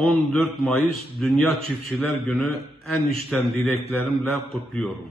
14 Mayıs Dünya Çiftçiler Günü en içten dileklerimle kutluyorum.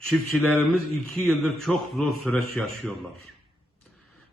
Çiftçilerimiz iki yıldır çok zor süreç yaşıyorlar.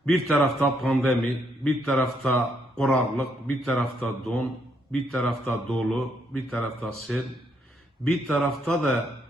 Bir tarafta pandemi, bir tarafta kuraklık, bir tarafta don, bir tarafta dolu, bir tarafta sel, bir tarafta da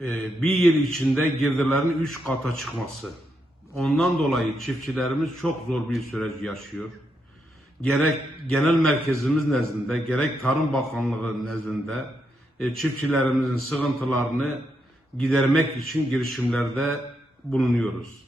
e, bir yıl içinde girdilerin üç kata çıkması. Ondan dolayı çiftçilerimiz çok zor bir süreç yaşıyor. Gerek genel merkezimiz nezdinde, gerek Tarım Bakanlığı nezdinde e, çiftçilerimizin sıkıntılarını gidermek için girişimlerde bulunuyoruz.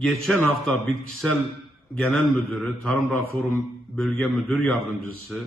Geçen hafta Bitkisel Genel Müdürü, Tarım Reform Bölge Müdür Yardımcısı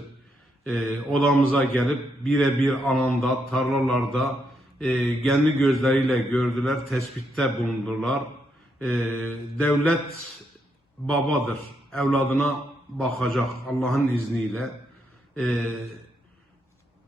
e, odamıza gelip birebir anında tarlalarda e, kendi gözleriyle gördüler, tespitte bulundular. E, devlet babadır, evladına bakacak Allah'ın izniyle. E,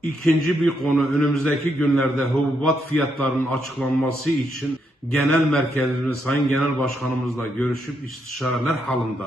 İkinci bir konu önümüzdeki günlerde hububat fiyatlarının açıklanması için genel merkezimiz Sayın Genel Başkanımızla görüşüp istişareler halinde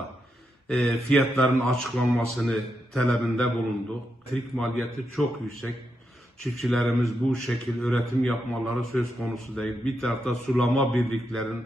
e, fiyatların açıklanmasını talebinde bulundu. Elektrik maliyeti çok yüksek. Çiftçilerimiz bu şekil üretim yapmaları söz konusu değil. Bir tarafta sulama birliklerin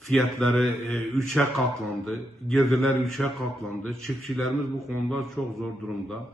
fiyatları e, üçe katlandı. Girdiler üçe katlandı. Çiftçilerimiz bu konuda çok zor durumda.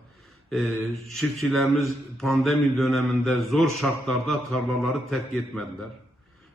E, çiftçilerimiz pandemi döneminde zor şartlarda tarlaları terk etmediler.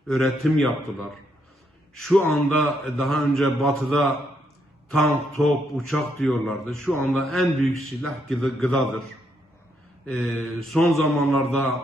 Üretim yaptılar. Şu anda e, daha önce batıda tank, top, uçak diyorlardı. Şu anda en büyük silah gıda- gıdadır. E, son zamanlarda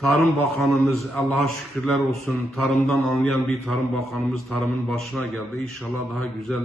Tarım Bakanımız Allah'a şükürler olsun tarımdan anlayan bir Tarım Bakanımız tarımın başına geldi. İnşallah daha güzel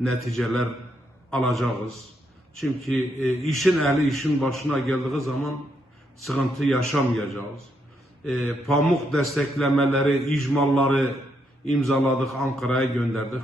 neticeler alacağız. Çünkü e, işin ehli işin başına geldiği zaman sıkıntı yaşamayacağız. E, pamuk desteklemeleri, icmalları imzaladık, Ankara'ya gönderdik.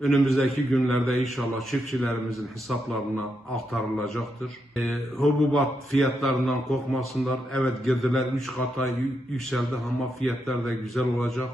Önümüzdeki günlerde inşallah çiftçilerimizin hesaplarına aktarılacaktır. E, hububat fiyatlarından korkmasınlar. Evet girdiler 3 kata yü- yükseldi ama fiyatlar da güzel olacak.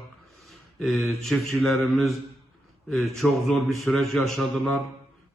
E, çiftçilerimiz e, çok zor bir süreç yaşadılar.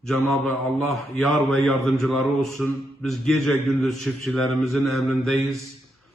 Cenab-ı Allah yar ve yardımcıları olsun. Biz gece gündüz çiftçilerimizin emrindeyiz.